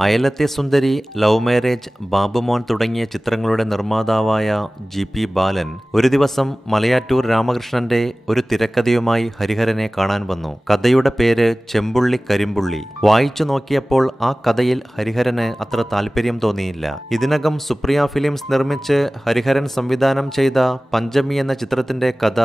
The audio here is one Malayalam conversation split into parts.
അയലത്തെ സുന്ദരി ലവ് മാരേജ് ബാബുമോൻ തുടങ്ങിയ ചിത്രങ്ങളുടെ നിർമ്മാതാവായ ജി പി ബാലൻ ഒരു ദിവസം മലയാറ്റൂർ രാമകൃഷ്ണന്റെ ഒരു തിരക്കഥയുമായി ഹരിഹരനെ കാണാൻ വന്നു. കഥയുടെ പേര് ചെമ്പുള്ളി കരിമ്പുള്ളി. വായിച്ചു നോക്കിയപ്പോൾ ആ കഥയിൽ ഹരിഹരന് അത്ര താല്പര്യം തോന്നിയില്ല. ഇതിനകം സുപ്രിയ ഫിലിംസ് നിർമ്മിച്ച് ഹരിഹരൻ സംവിധാനം ചെയ്ത പഞ്ചമി എന്ന ചിത്രത്തിന്റെ കഥ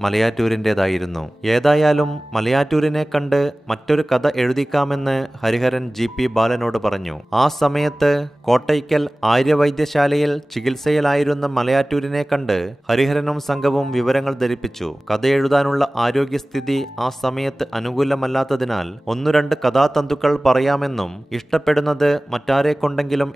മലയാറ്റൂരിന്റെതായിരുന്നു ഏതായാലും മലയാറ്റൂരിനെ കണ്ട് മറ്റൊരു കഥ എഴുതിക്കാമെന്ന് ഹരിഹരൻ ജി പി ബാലനോട് പറഞ്ഞു. ആ സമയത്ത് കോട്ടയ്ക്കൽ ആര്യവൈദ്യശാലയിൽ ചികിത്സയിലായിരുന്ന മലയാറ്റൂരിനെ കണ്ട് ഹരിഹരനും സംഘവും വിവരങ്ങൾ ധരിപ്പിച്ചു. കഥ എഴുതാനുള്ള ആരോഗ്യസ്ഥിതി ആ സമയത്ത് അനുകൂലമല്ലാത്തതിനാൽ ഒന്നു രണ്ട് കഥാതന്തുക്കൾ പറയാമെന്നും ഇഷ്ടപ്പെടുന്നത് മറ്റാരെ കൊണ്ടെങ്കിലും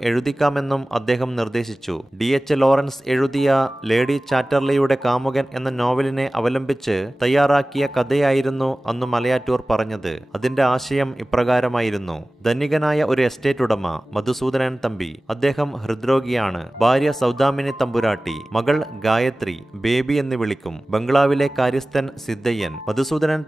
എഴുതിക്കാമെന്നും അദ്ദേഹം നിർദ്ദേശിച്ചു. ഡി എച്ച് ലോറൻസ് എഴുതിയ ലേഡി ചാറ്റർലിയുടെ കാമുകൻ എന്ന നോവലിനെ അവലംബിച്ച് തയ്യാറാക്കിയ കഥയായിരുന്നു അന്ന് മലയാറ്റൂർ പറഞ്ഞത്. അതിന്റെ ആശയം ഇപ്രകാരമായിരുന്നു. ധനികനായ ഒരു എസ്റ്റേറ്റ് ഉടമ മധുസൂദനൻ തമ്പി. അദ്ദേഹം ഹൃദ്രോഗിയാണ്. ഭാര്യ സൗദാമിനി തമ്പുരാട്ടി മകൾ ഗായത്രി ബേബി എന്ന് വിളിക്കും. ബംഗ്ലാവിലെ കാര്യസ്ഥൻ സിദ്ധയ്യൻ. മധുസൂദനൻ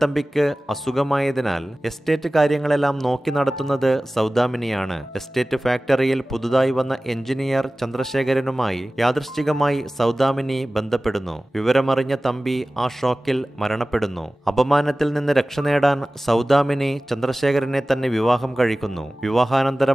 തമ്പിക്ക് അസുഖമായതിനാൽ എസ്റ്റേറ്റ് കാര്യങ്ങളെല്ലാം നോക്കി നടത്തുന്നത് സൗദാമിനിയാണ്. എസ്റ്റേറ്റ് ഫാക്ടറിയിൽ പുതുതായി വന്ന എഞ്ചിനീയർ ചന്ദ്രശേഖരനുമായി യാദൃശ്ചികമായി സൗദാമിനി ബന്ധപ്പെടുന്നു. വിവരമറിഞ്ഞ തമ്പി ആ ഷോക്കിൽ മരണപ്പെടുന്നു. അപമാനത്തിൽ നിന്ന് രക്ഷ നേടാൻ സൗദാമിനി ചന്ദ്രശേഖരനെ തന്നെ വിവാഹം കഴിക്കുന്നു.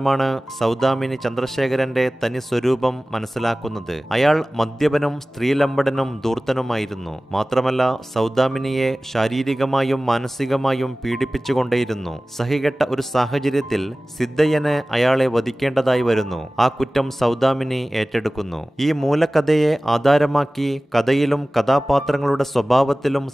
വിവാഹാനന്തരമാണ് സൗദാമിനി ചന്ദ്രശേഖരന്റെ തനി സ്വരൂപം മനസ്സിലാക്കുന്നത്. അയാൾ മദ്യപനും സ്ത്രീലമ്പടനും ദൂർത്തനുമായിരുന്നു മാത്രമല്ല സൗദാമിനിയെ ശാരീരികമായും മാനസികമായും പീഡിപ്പിച്ചുകൊണ്ടേയിരുന്നു. സഹികെട്ട ഒരു സാഹചര്യത്തിൽ സിദ്ധയ്യന് അയാളെ വധിക്കേണ്ടതായി വരുന്നു. ആ കുറ്റം സൗദാമിനി ഏറ്റെടുക്കുന്നു. ഈ മൂലകഥയെ ആധാരമാക്കി കഥയിലും കഥാപാത്രങ്ങളുടെ സ്വഭാവത്തിലും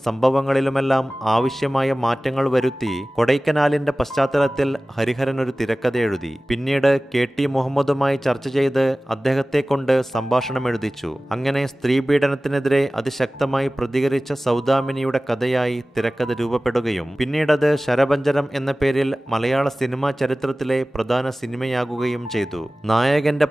സംഭവങ്ങളിലുമെല്ലാം ആവശ്യമായ മാറ്റങ്ങൾ വരുത്തി കൊടൈക്കനാലിന്റെ പശ്ചാത്തലത്തിൽ ഹരിഹരൻ ഒരു തിരക്കഥ എഴുതി. പിന്നീട് കെ ടി മുഹമ്മദുമായി ചർച്ച ചെയ്ത് അദ്ദേഹത്തെ കൊണ്ട് സംഭാഷണം എഴുതിച്ചു. അങ്ങനെ സ്ത്രീ സ്ത്രീപീഡനത്തിനെതിരെ അതിശക്തമായി പ്രതികരിച്ച സൗദാമിനിയുടെ കഥയായി തിരക്കഥ രൂപപ്പെടുകയും പിന്നീടത് ശരഭഞ്ചനം എന്ന പേരിൽ മലയാള സിനിമാ ചരിത്രത്തിലെ പ്രധാന സിനിമയാകുകയും ചെയ്തു. നായകന്റെ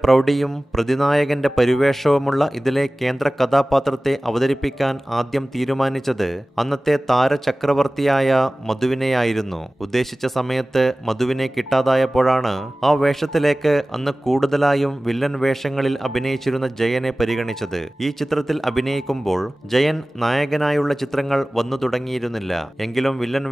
പ്രൗഢിയും പ്രതിനായകന്റെ പരിവേഷവുമുള്ള ഇതിലെ കേന്ദ്ര കഥാപാത്രത്തെ അവതരിപ്പിക്കാൻ ആദ്യം തീരുമാനിച്ചത് അന്നത്തെ താരചക്രവർത്തിയായ മധുവിനെയായിരുന്നു. ഉദ്ദേശിച്ച സമയത്ത് മധുവിനെ കിട്ടാതായപ്പോഴാണ് ആ വേഷത്തിലേക്ക് അന്ന് കൂടുതലായും വില്ലൻ വേഷങ്ങളിൽ അഭിനയിച്ചിരുന്ന ജയനെ പരിഗണിച്ചത്. ഈ ചിത്രത്തിൽ അഭിനയിക്കുമ്പോൾ ജയൻ നായകനായുള്ള ചിത്രങ്ങൾ വന്നു തുടങ്ങിയിരുന്നില്ല. എങ്കിലും വില്ലൻ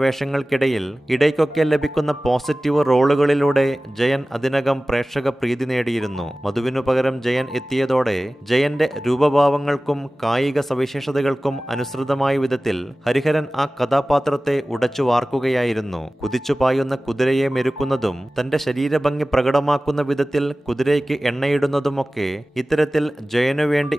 വേഷങ്ങൾക്കിടയിൽ ഇടയ്ക്കൊക്കെ ലഭിക്കുന്ന പോസിറ്റീവ് റോളുകളിലൂടെ ജയൻ അതിനകം പ്രേക്ഷക പ്രീതി നേടിയിരുന്നു. മധുവിനു പകരം ജയൻ എത്തിയതോടെ ജയന്റെ രൂപഭാവങ്ങൾക്കും കായിക സവിശേഷതകൾക്കും അനുസൃതമായ വിധത്തിൽ ഹരിഹരൻ ആ കഥാപാത്രത്തെ ഉടച്ചു വാർക്കുകയായിരുന്നു. കുതിച്ചു പായുന്ന കുതിരയെ മെരുക്കുന്നതും തന്റെ ശരീരഭംഗി പ്രകടമാക്കുന്ന വിധത്തിൽ കുതിരയ്ക്ക് എണ്ണയിടുന്നതുമൊക്കെ ഇത്തരത്തിൽ ജയനു വേണ്ടി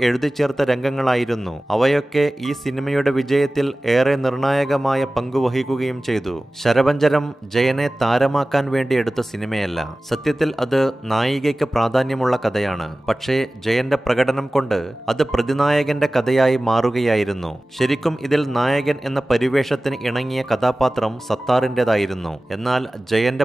എഴുതി ചേർത്ത രംഗങ്ങളായിരുന്നു. അവയൊക്കെ ഈ സിനിമയുടെ വിജയത്തിൽ ഏറെ നിർണായകമായ പങ്കുവഹിക്കുകയും ചെയ്തു. ശരവഞ്ചരം ജയനെ താരമാക്കാൻ വേണ്ടി എടുത്ത സിനിമയല്ല. സത്യത്തിൽ അത് നായികയ്ക്ക് പ്രാധാന്യമുള്ള കഥയാണ്. പക്ഷേ ജയന്റെ പ്രകടനം കൊണ്ട് അത് പ്രതിനായകന്റെ കഥയായി മാറുകയായിരുന്നു. ശരിക്കും ഇതിൽ നായകൻ എന്ന പരിവേഷത്തിന് ഇണങ്ങിയ കഥാപാത്രം സത്താറിന്റെതായിരുന്നു എന്നാൽ ജയന്റെ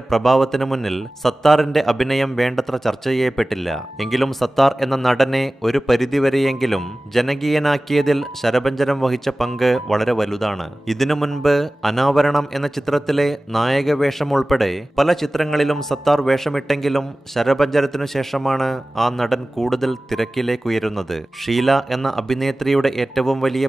പ്രഭാവത്തിന് മുന്നിൽ സത്താറിന്റെ അഭിനയം വേണ്ടത്ര ചർച്ച ചെയ്യപ്പെട്ടില്ല എങ്കിലും സത്താർ എന്ന നടനെ ഒരു പരിധിവരെയെങ്കിലും ജനകീയനാക്കിയതിൽ ശരഭഞ്ജനം വഹിച്ച പങ്ക് വളരെ വലുതാണ്. ഇതിനു മുൻപ് അനാവരണം എന്ന ചിത്രത്തിലെ നായക വേഷം ഉൾപ്പെടെ പല ചിത്രങ്ങളിലും സത്താർ വേഷമിട്ടെങ്കിലും ശരഭഞ്ജനത്തിനു ശേഷമാണ് ആ നടൻ കൂടുതൽ തിരക്കിലേക്ക് ഉയരുന്നത് ഷീല എന്ന അഭിനേത്രിയുടെ ഏറ്റവും വലിയ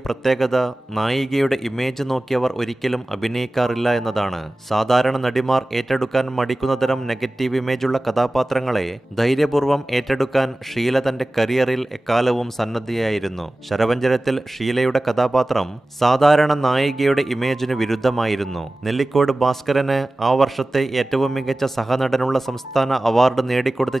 പ്രത്യേകത നായികയുടെ ഇമേജ് നോക്കിയവർ ഒരിക്കലും അഭിനയിക്കാറില്ല എന്നതാണ്. സാധാരണ നടിമാർ ഏറ്റെടുക്കാൻ മടിക്കുന്ന തരം നെഗറ്റീവ് ഇമേജുള്ള കഥാപാത്രങ്ങളെ ധൈര്യപൂർവം ഏറ്റെടുക്കാൻ ഷീല തന്റെ കരിയറിൽ എക്കാലവും സന്നദ്ധയായിരുന്നു. ശരവഞ്ചരത്തിൽ ഷീലയുടെ കഥാപാത്രം സാധാരണ നായികയുടെ ഇമേജിന് വിരുദ്ധമായിരുന്നു. നെല്ലിക്കോട് ഭാസ്കരന് ആ വർഷത്തെ ഏറ്റവും മികച്ച സഹനടനുള്ള സംസ്ഥാന അവാർഡ് നേടിക്കൊടുത്ത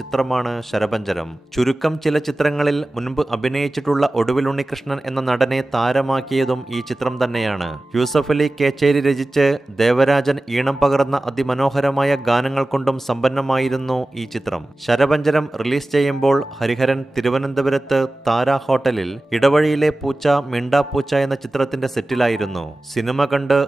ചിത്രമാണ് ശരപഞ്ചരം ചുരുക്കം ചില ചിത്രങ്ങളിൽ മുൻപ് അഭിനയിച്ചിട്ടുള്ള ഒടുവിൽ ഉണ്ണികൃഷ്ണൻ എന്ന നടനെ താരമാക്കിയതും ഈ ചിത്രം തന്നെയാണ്. യൂസഫ് അലി കേച്ചേരി രചിച്ച് ദേവരാജൻ ഈണം പകർന്ന അതിമനോഹരമായ ഗാനങ്ങൾ കൊണ്ടും സമ്പന്നമായിരുന്നു ഈ ചിത്രം. ശരപഞ്ചരം റിലീസ് ചെയ്യുമ്പോൾ ഹരിഹരൻ തിരുവനന്തപുരത്ത് താര ഹോട്ടലിൽ ഇടവഴിയിലെ പൂച്ച മിണ്ടാപ്പൂച്ച എന്ന ചിത്രത്തിന്റെ സെറ്റിലായിരുന്നു. സിനിമ കണ്ട്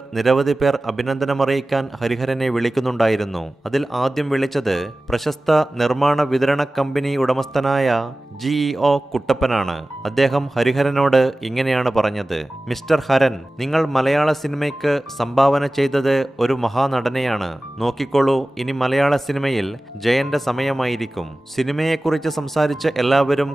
നിരവധി പേർ അഭിനന്ദനമറിയിക്കാൻ ഹരിഹരനെ വിളിക്കുന്നുണ്ടായിരുന്നു. അതിൽ ആദ്യം വിളിച്ചത് പ്രശസ്ത നിർമ്മാണ വിതരണ കമ്പനി ഉടമസ്ഥനായ ജിഇഒ കുട്ടപ്പനാണ്. അദ്ദേഹം ഹരിഹരനോട് ഇങ്ങനെയാണ് പറഞ്ഞത്. മിസ്റ്റർ ഹരൻ നിങ്ങൾ മലയാള സിനിമയ്ക്ക് സംഭാവന ചെയ്തത് ഒരു മഹാനടനെയാണ്. നോക്കിക്കോളൂ ഇനി മലയാള സിനിമയിൽ ജയന്റെ സമയമായിരിക്കും. സിനിമയെക്കുറിച്ച് സംസാരിച്ച എല്ലാവരും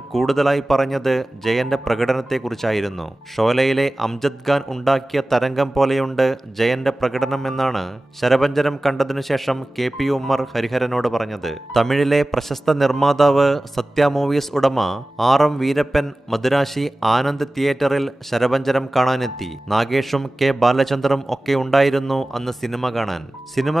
കൂടുതലായി പറഞ്ഞത് ജയന്റെ പ്രകടനത്തെക്കുറിച്ചായിരുന്നു. ഷോലയിലെ അംജദ് ഖാൻ ഉണ്ടാക്കിയ തരംഗം പോലെയുണ്ട് ജയന്റെ പ്രകടനം എന്നാണ് ശരഭഞ്ജനം കണ്ടതിനു ശേഷം കെ പി ഉമ്മർ ഹരിഹരനോട് പറഞ്ഞത്. തമിഴിലെ പ്രശസ്ത നിർമ്മാതാവ് സത്യ മൂവീസ് ഉടമ ആർ എം വീരപ്പൻ മദുരാശി ആനന്ദ് തിയേറ്ററിൽ ശരപഞ്ചരം കാണാനെത്തി. നാഗേഷും കെ ബാലചന്ദ്രും ഒക്കെ ഉണ്ടായിരുന്നു അന്ന് സിനിമ കാണാൻ. സിനിമ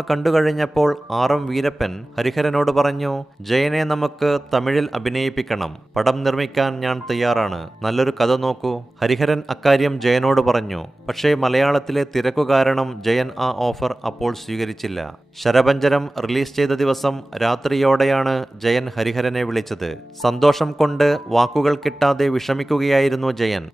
കണ്ടുകഴിഞ്ഞപ്പോൾ ആർ എം വീരപ്പൻ ഹരിഹരനോട് പറഞ്ഞു ജയനെ നമുക്ക് തമിഴിൽ അഭിനയിപ്പിക്കണം. പടം നിർമ്മിക്കാൻ ഞാൻ തയ്യാറാണ്. നല്ലൊരു കഥ നോക്കൂ. ഹരിഹരൻ അക്കാര്യം ജയനോട് പറഞ്ഞു പക്ഷേ മലയാളത്തിലെ തിരക്കു കാരണം ജയൻ ആ ഓഫർ അപ്പോൾ സ്വീകരിച്ചില്ല. ശരപഞ്ചരം റിലീസ് ചെയ്ത ദിവസം രാത്രിയോടെയാണ് ജയൻ ഹരിഹരനെ വിളിച്ചത്. സന്തോഷം കൊണ്ട് വാക്കുകൾ കിട്ടാതെ വിഷമിക്കുകയായിരുന്നു ജയൻ.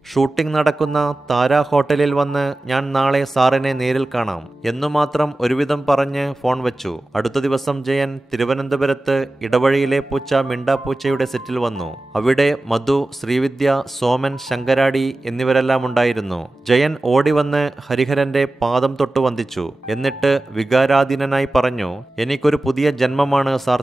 ഷൂട്ടിംഗ് നടക്കുന്ന താര ഹോട്ടലിൽ വന്ന് ഞാൻ നാളെ സാറിനെ നേരിൽ കാണാം എന്നു മാത്രം ഒരുവിധം പറഞ്ഞ് ഫോൺ വെച്ചു. അടുത്ത ദിവസം ജയൻ തിരുവനന്തപുരത്ത് ഇടവഴിയിലെ പൂച്ച മിണ്ടാപ്പൂച്ചയുടെ സെറ്റിൽ വന്നു. അവിടെ മധു ശ്രീവിദ്യ സോമൻ ശങ്കരാടി എന്നിവരെല്ലാം ഉണ്ടായിരുന്നു. ജയൻ ഓടി വന്ന് ഹരിഹരന്റെ പാദം തൊട്ടു വന്ദിച്ചു. എന്നിട്ട് വികാരാധീനനായി പറഞ്ഞു എനിക്കൊരു പുതിയ ജന്മമാണ് സാർ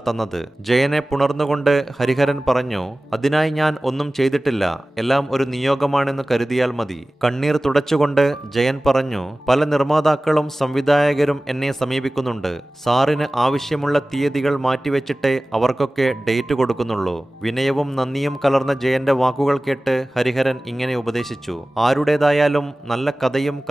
തന്നത്. ജയനെ പുണർന്നുകൊണ്ട് ഹരിഹരൻ പറഞ്ഞു അതിനായി ഞാൻ ഒന്നും ചെയ്തിട്ടില്ല. എല്ലാം ഒരു നിയോഗമാണെന്ന് കരുതിയാൽ മതി. കണ്ണീർ തുടച്ചുകൊണ്ട് ജയൻ പറഞ്ഞു പല നിർമ്മാതാക്കളും സംവിധായകരും എന്നെ സമീപിക്കുന്നുണ്ട്. സാറിന് ആവശ്യമുള്ള തീയതികൾ മാറ്റിവെച്ചിട്ടേ അവർക്കൊക്കെ ഡേറ്റ് കൊടുക്കുന്നുള്ളൂ. വിനയവും നന്ദിയും കലർന്ന ജയന്റെ വാക്കുകൾ കേട്ട് ഹരിഹരൻ ഇങ്ങനെ ഉപദേശിച്ചു ആരുടേതായാലും നല്ല കഥയും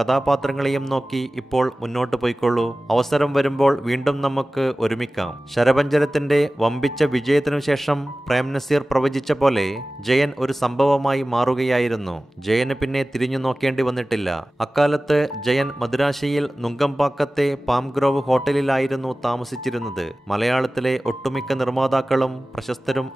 കഥാപാത്രങ്ങളെയും നോക്കി ഇപ്പോൾ മുന്നോട്ട് പോയിക്കൊള്ളൂ. അവസരം വരുമ്പോൾ വീണ്ടും നമുക്ക് ഒരുമിക്കാം. ശരപഞ്ചരത്തിന്റെ വമ്പിച്ച വിജയത്തിനു ശേഷം പ്രേം നസീർ പ്രവചിച്ച പോലെ ജയൻ ഒരു സംഭവമായി മാറുകയായിരുന്നു. ജയന് പിന്നെ തിരിഞ്ഞു നോക്കേണ്ടി വന്നിട്ടില്ല. അക്കാലത്ത് ജയൻ മദുരാശിയിൽ നുങ്കമ്പാക്കത്തെ പാംഗ്രോവ് ഹോട്ടലിലായിരുന്നു താമസിച്ചിരുന്നത്. മലയാളത്തിലെ ഒട്ടുമിക്ക നിർമ്മാതാക്കളും പ്രശസ്തരും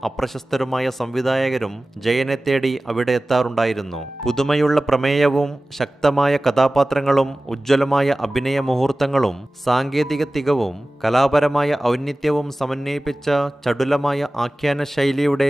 അപ്രശസ്തരുമായ സംവിധായകരും ജയനെ തേടി അവിടെ എത്താറുണ്ടായിരുന്നു. പുതുമയുള്ള പ്രമേയവും ശക്തമായ കഥാപാത്രങ്ങളും ഉജ്ജ്വലമായ അഭിനയ മുഹൂർത്തങ്ങളും സാങ്കേതിക തികവും കലാപരമായ ഔന്നിത്യവും സമന്വയിപ്പിച്ച ചടുലമായ ആഖ്യാന ശൈലിയുടെ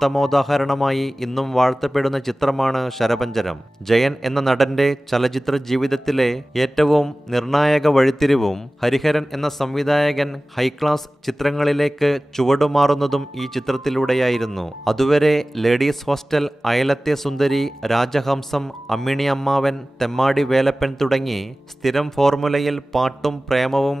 ഉത്തമോദാഹരണമായി ഇന്നും വാഴ്ത്തപ്പെടുന്ന ചിത്രമാണ് ശരപഞ്ചരം ജയൻ എന്ന നടന്റെ ചലച്ചിത്ര ജീവിതത്തിലെ ഏറ്റവും നിർണായക വഴിത്തിരിവും ഹരിഹരൻ എന്ന സംവിധായകൻ ഹൈക്ലാസ് ചിത്രങ്ങളിലേക്ക് ചുവടുമാറുന്നതും ഈ ചിത്രത്തിലൂടെയായിരുന്നു. അതുവരെ ലേഡീസ് ഹോസ്റ്റൽ അയലത്തെ സുന്ദരി രാജഹംസം അമ്മിണി അമ്മാവൻ തെമ്മാടി വേലപ്പൻ തുടങ്ങി സ്ഥിരം ഫോർമുലയിൽ പാട്ടും പ്രേമവും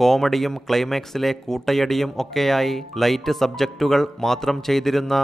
കോമഡിയും ക്ലൈമാക്സിലെ കൂട്ടയടിയും ഒക്കെയായി ലൈറ്റ് സബ്ജക്റ്റുകൾ മാത്രം ചെയ്തിരുന്ന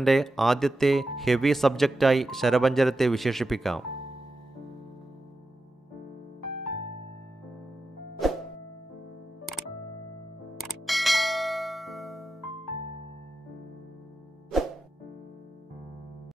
ഹരിഹരന്റെ ആദ്യത്തെ ഹെവി സബ്ജക്റ്റായി ശരഭഞ്ചരത്തെ വിശേഷിപ്പിക്കാം.